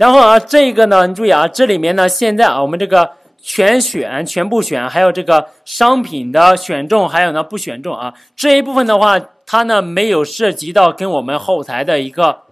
然后啊，这个呢，你注意啊，这里面呢，现在啊，我们这个全选、全部选，还有这个商品的选中，还有呢不选中啊，这一部分的话，它呢没有涉及到跟我们后台的一个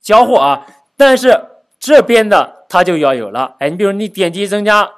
交互啊，但是这边的它就要有了。哎，你比如你点击增加，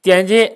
点击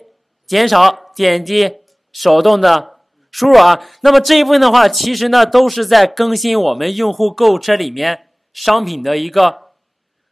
减少，点击手动的输入啊，那么这一部分的话，其实呢都是在更新我们用户购物车里面商品的一个。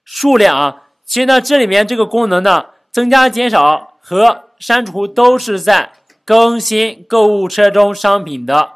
数量啊，其实呢，这里面这个功能呢，增加、减少和删除都是在更新购物车中商品的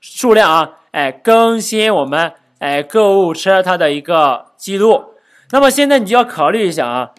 数量啊，哎，更新我们哎购物车它的一个记录。那么现在你就要考虑一下啊，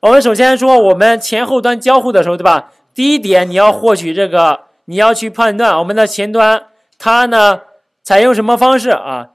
我们首先说我们前后端交互的时候，对吧？第一点你要获取这个，你要去判断我们的前端它呢采用什么方式啊？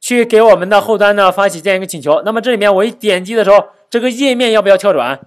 去给我们的后端呢发起这样一个请求，那么这里面我一点击的时候，这个页面要不要跳转？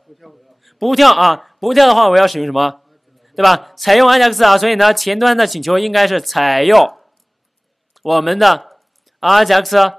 不跳啊，不跳的话我要使用什么？对吧？采用 AJAX 啊，所以呢前端的请求应该是采用我们的 AJAX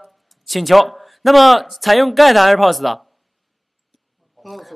请求。那么采用 GET 还是 POST 的？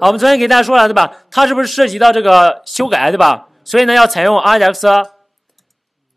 好，我们昨天给大家说了对吧？它是不是涉及到这个修改对吧？所以呢要采用 AJAX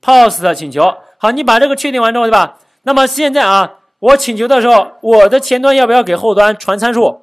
POST 的请求。好，你把这个确定完之后对吧？那么现在啊，我请求的时候，我的前端要不要给后端传参数？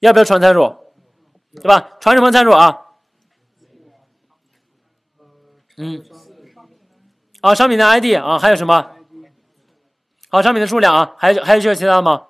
要不要传参数？对吧？传什么参数啊？嗯，啊，商品的 ID 啊，还有什么？好，商品的数量啊，还还需要其他的吗？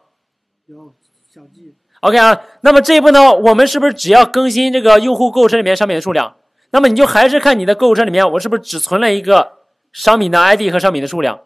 有小 G。OK 啊，那么这一步呢，我们是不是只要更新这个用户购物车里面商品的数量？那么你就还是看你的购物车里面，我是不是只存了一个商品的 ID 和商品的数量？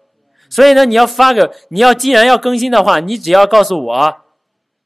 所以呢，你要发个，你要既然要更新的话，你只要告诉我，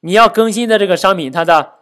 你要更新的这个商品它的，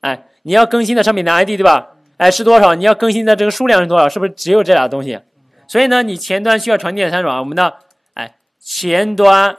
哎，你要更新的商品的 ID 对吧？哎是多少？你要更新的这个数量是多少？是不是只有这俩东西？所以呢，你前端需要传递的参数啊，我们的哎前端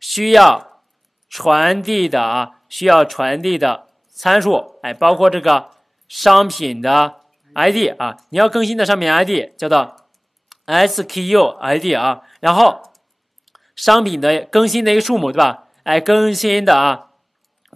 需要传递的啊，需要传递的参数哎，包括这个商品的 ID 啊，你要更新的商品 ID 叫做 SKU ID 啊。然后，商品的更新的一个数目，对吧？哎，更新的啊，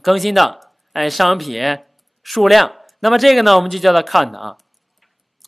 更新的哎，商品数量。那么这个呢，我们就叫做 count 啊。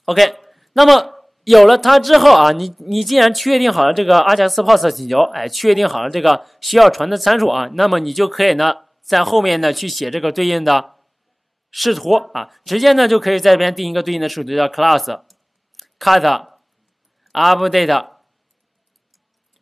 OK，那么有了它之后啊，你你既然确定好了这个阿加斯 POS 请求，哎，确定好了这个需要传的参数啊，那么你就可以呢，在后面呢去写这个对应的视图啊，直接呢就可以在这边定一个对应的视图，叫 class cut update。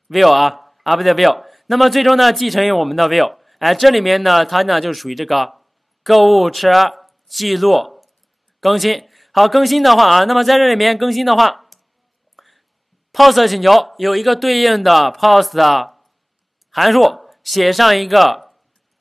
view 啊，update view，那么最终呢，继承于我们的 view，哎，这里面呢，它呢就属于这个购物车记录更新。好，更新的话啊，那么在这里面更新的话，post 请求有一个对应的 post 函数，写上一个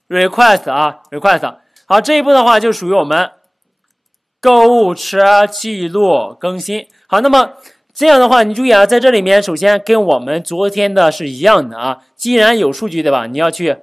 request 啊，request。好，这一步的话就属于我们购物车记录更新。好，那么。这样的话，你注意啊，在这里面，首先跟我们昨天的是一样的啊。既然有数据，对吧？你要去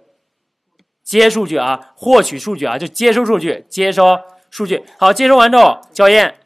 接数据啊，获取数据啊，就接收数据，接收数据。好，接收完之后，校验，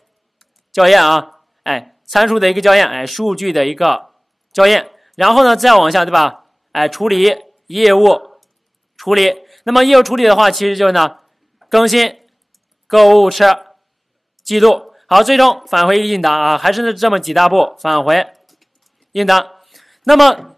校验啊，哎，参数的一个校验，哎，数据的一个校验。然后呢，再往下，对吧？哎，处理业务处理。那么业务处理的话，其实就是呢，更新购物车记录。好，最终返回应答啊，还是这么几大步返回应答。那么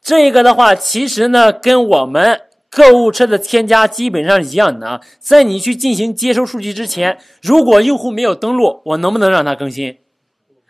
这个的话，其实呢，跟我们购物车的添加基本上是一样的啊。在你去进行接收数据之前，如果用户没有登录，我能不能让他更新？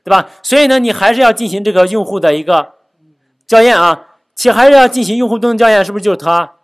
对吧？所以呢，你还是要进行这个用户的一个校验啊，且还是要进行用户登录校验，是不是就是他？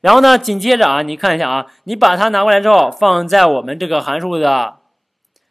然后呢，紧接着啊，你看一下啊，你把它拿过来之后，放在我们这个函数的。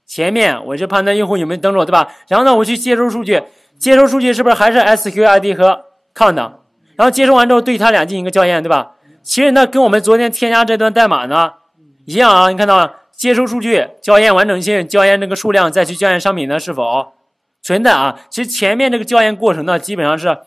前面我就判断用户有没有登录，对吧？然后呢，我去接收数据，接收数据是不是还是 SQID 和 count？然后接收完之后，对它俩进行一个校验，对吧？其实呢，跟我们昨天添加这段代码呢一样啊。你看到接收数据、校验完整性、校验这个数量，再去校验商品呢是否存在啊？其实前面这个校验过程呢，基本上是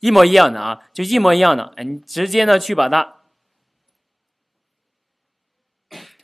一模一样的啊，就一模一样的。哎，你直接呢去把它。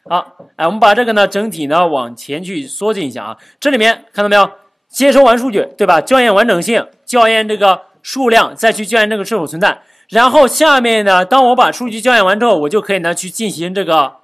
好，哎，我们把这个呢整体呢往前去缩进一下啊。这里面看到没有？接收完数据，对吧？校验完整性，校验这个数量，再去校验这个是否存在。然后下面呢，当我把数据校验完之后，我就可以呢去进行这个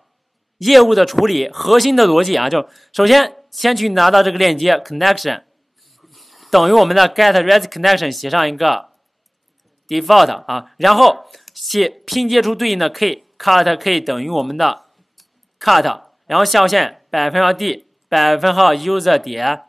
业务的处理。核心的逻辑啊，就首先先去拿到这个链接 connection 等于我们的 get res connection 写上一个 default 啊，然后写拼接出对应的 k cut k 等于我们的 cut，然后下划线百分号 d 百分号 user 点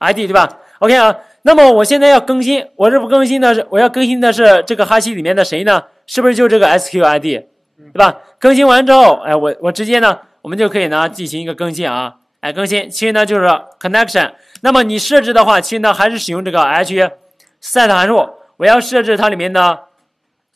id 对吧？OK 啊。那么我现在要更新，我这不更新的是我要更新的是这个哈希里面的谁呢？是不是就这个 SQID，对吧？更新完之后，哎，我我直接呢，我们就可以呢进行一个更新啊，哎，更新其实呢就是 connection。那么你设置的话，其实呢还是使用这个 h set 函数，我要设置它里面的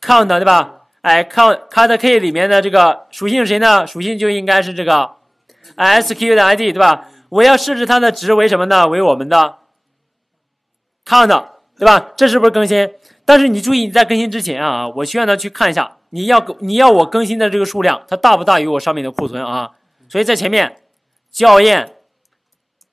count，对吧？哎，count cut k 里面的这个属性是谁呢？属性就应该是这个 SQ 的 ID，对吧？我要设置它的值为什么呢？为我们的 count 对吧？这是不是更新？但是你注意，你在更新之前啊，我需要呢去看一下，你要你要我更新的这个数量，它大不大于我上面的库存啊？所以在前面校验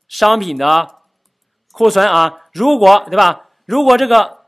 商品的库存啊，如果对吧？如果这个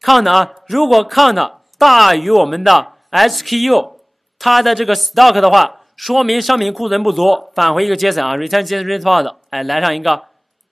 count 啊，如果 count 大于我们的 SKU 它的这个 stock 的话，说明商品库存不足，返回一个 JSON 啊，return JSON response，哎，来上一个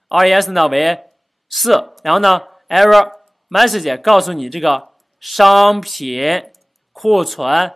res 呢为。四，然后呢，error message 告诉你这个商品库存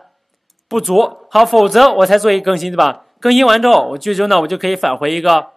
不足，好，否则我才做一个更新，对吧？更新完之后，我最终呢，我就可以返回一个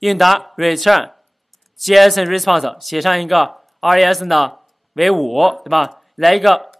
应答 return JSON response，写上一个 res 呢为五，对吧？来一个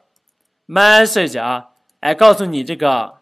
message 啊，来告诉你这个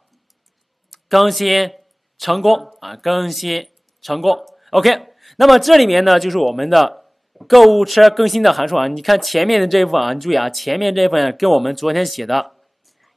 更新成功啊，更新成功，OK。那么这里面呢，就是我们的。购物车更新的函数啊，你看前面的这一部分啊，你注意啊，前面这一部分跟我们昨天写的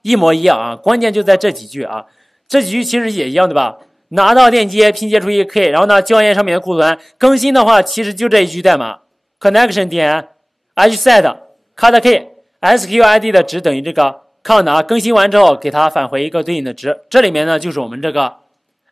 一模一样啊，关键就在这几句啊，这几句其实也一样对吧？拿到链接拼接出一个 k，然后呢校验上面的库存，更新的话其实就这一句代码，connection 点 h set cut k sqid 的值等于这个 count 啊，更新完之后给它返回一个对应的值，这里面呢就是我们这个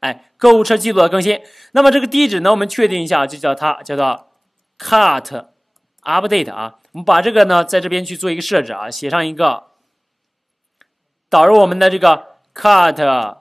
哎购物车记录的更新，那么这个地址呢我们确定一下，就叫它叫做。cut update 啊，我们把这个呢在这边去做一个设置啊，写上一个导入我们的这个 cut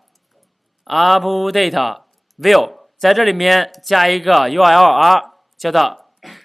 update view，在这里面加一个 URL 叫做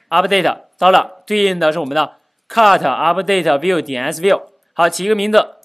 update，到了对应的是我们的 cut update view 点 sview，好起一个名字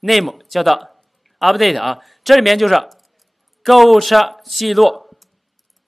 name 叫做 update 啊，这里面就是购物车记录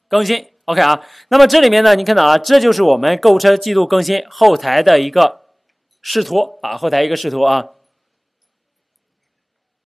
更新。OK 啊，那么这里面呢，你看到啊，这就是我们购物车记录更新后台的一个视图啊，后台一个视图啊。